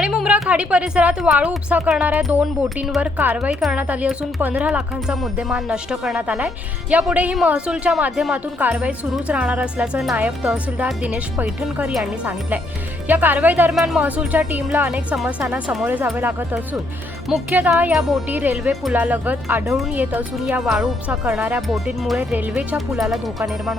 ठाणे मुंब्रा खाडी परिसरात वाळू उपसा करणाऱ्या दोन बोटींवर कारवाई करण्यात आली असून पंधरा लाखांचा मुद्देमाल नष्ट करण्यात आलाय. यापुढेही महसूलच्या माध्यमातून कारवाई सुरूच राहणार असल्याचं नायब तहसीलदार दिनेश पैठणकर यांनी सांगितलंय. या कारवाई दरम्यान महसूलच्या टीमला अनेक समस्यांना सामोरे जावे लागत असून मुख्यतः या बोटी रेल्वे पुलालगत आढळून येत असून या वाळू उपसा करणाऱ्या बोटींमुळे रेल्वेच्या पुलाला धोका निर्माण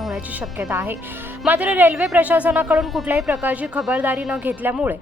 होण्याची शक्यता आहे. मात्र रेल्वे प्रशासनाकडून कुठल्याही प्रकारची खबरदारी न घेतल्यामुळे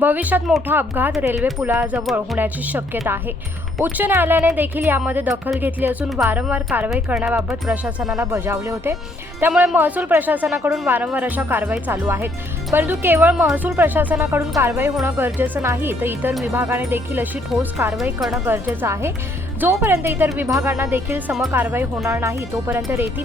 भविष्यात मोठा अपघात रेल्वे पुलाजवळ होण्याची शक्यता आहे. उच्च न्यायालयाने देखील यामध्ये दखल घेतली असून वारंवार कारवाई करण्याबाबत प्रशासनाला बजावले होते. त्यामुळे महसूल प्रशासनाकडून वारंवार अशा कारवाई चालू आहेत. परंतु केवळ महसूल प्रशासनाकडून कारवाई होणं गरजेचं नाही तर इतर विभागाने देखील अशी ठोस कारवाई करणं गरजेचं आहे. जोपर्यंत इतर विभागांना देखील समकारवाई होणार नाही तोपर्यंत रेती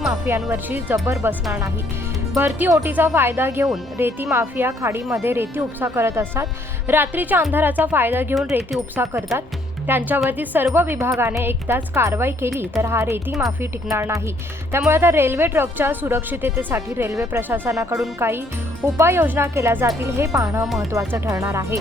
माफियांवरची जबर बसणार नाही. भरती ओटीचा फायदा घेऊन रेती माफिया खाडीमध्ये रेती उपसा करत असतात. रात्रीच्या अंधाराचा फायदा घेऊन रेती उपसा करतात. त्यांच्यावरती सर्व विभागाने एकदाच कारवाई केली तर हा रेती माफी टिकणार नाही. त्यामुळे आता रेल्वे ट्रकच्या सुरक्षिततेसाठी रेल्वे प्रशासनाकडून काही उपाययोजना केल्या जातील हे पाहणं महत्त्वाचं ठरणार आहे.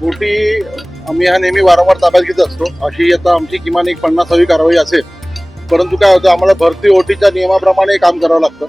बोटी आम्ही हा नेहमी वारंवार ताब्यात घेत असतो. अशी आता आमची किमान एक पन्नासावी कारवाई असेल परंतु काय होतं आम्हाला भरती ओटीच्या नियमाप्रमाणे काम करावं लागतं.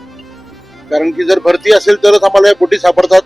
कारण की जर भरती असेल तरच आम्हाला या बोटी सापडतात.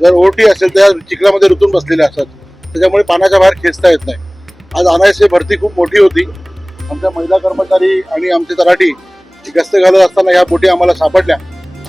जर ओटी असेल तर चिखलामध्ये रुतून बसलेल्या असतात. त्याच्यामुळे पाण्याच्या बाहेर खेचता येत नाही. आज अनायसे भरती खूप मोठी होती. आमच्या महिला कर्मचारी आणि आमचे तलाठी गस्त घालत असताना ह्या बोटी आम्हाला सापडल्या.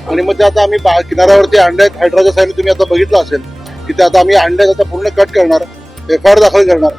आणि मग ते आता आम्ही बा- किनाऱ्यावरती अंड्यात हायड्राच्या साईने तुम्ही आता बघितलं असेल की ते आता आम्ही अंड्यात आता पूर्ण कट करणार एफ आय आर दाखल करणार.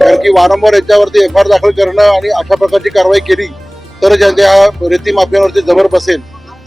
कारण की वारंवार याच्यावरती एफ आय आर दाखल करणं आणि अशा प्रकारची कारवाई केली तर ज्यांच्या रेती माफियांवरती जबर बसेल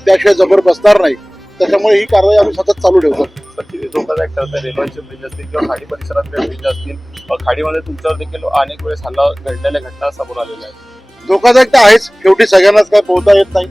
त्याशिवाय जबर बसणार नाही. त्याच्यामुळे ही कारवाई आम्ही सतत चालू ठेवतो. धोकादायक ठरतं रेल्वेचे ब्रिज असतील किंवा खाडी परिसरातले ब्रिज असतील खाडीमध्ये तुमच्यावर देखील अनेक वेळेस हल्ला घडलेल्या घटना समोर आलेल्या आहेत. धोकादायक तर आहेच. शेवटी सगळ्यांनाच काय पोहता येत नाही.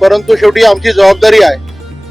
परंतु शेवटी आमची जबाबदारी आहे.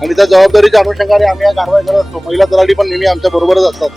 आणि त्या जबाबदारीच्या अनुषंगाने आम्ही या कारवाई करत असतो. महिला तलाठी पण नेहमी आमच्या बरोबरच असतात.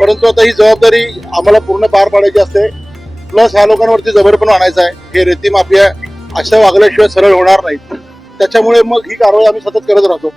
परंतु आता ही जबाबदारी आम्हाला पूर्ण पार पाडायची असते. प्लस ह्या लोकांवरती जबर पण आणायचं आहे. हे रेती माफिया अशा वागल्याशिवाय सरळ होणार नाहीत. त्याच्यामुळे मग ही कारवाई आम्ही सतत करत राहतो.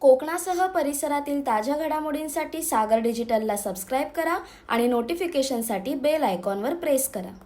कोकणासह परिसरातील ताज्या घडामोडींसाठी सागर डिजिटलला सबस्क्राईब करा आणि नोटिफिकेशनसाठी बेल आयकॉनवर प्रेस करा.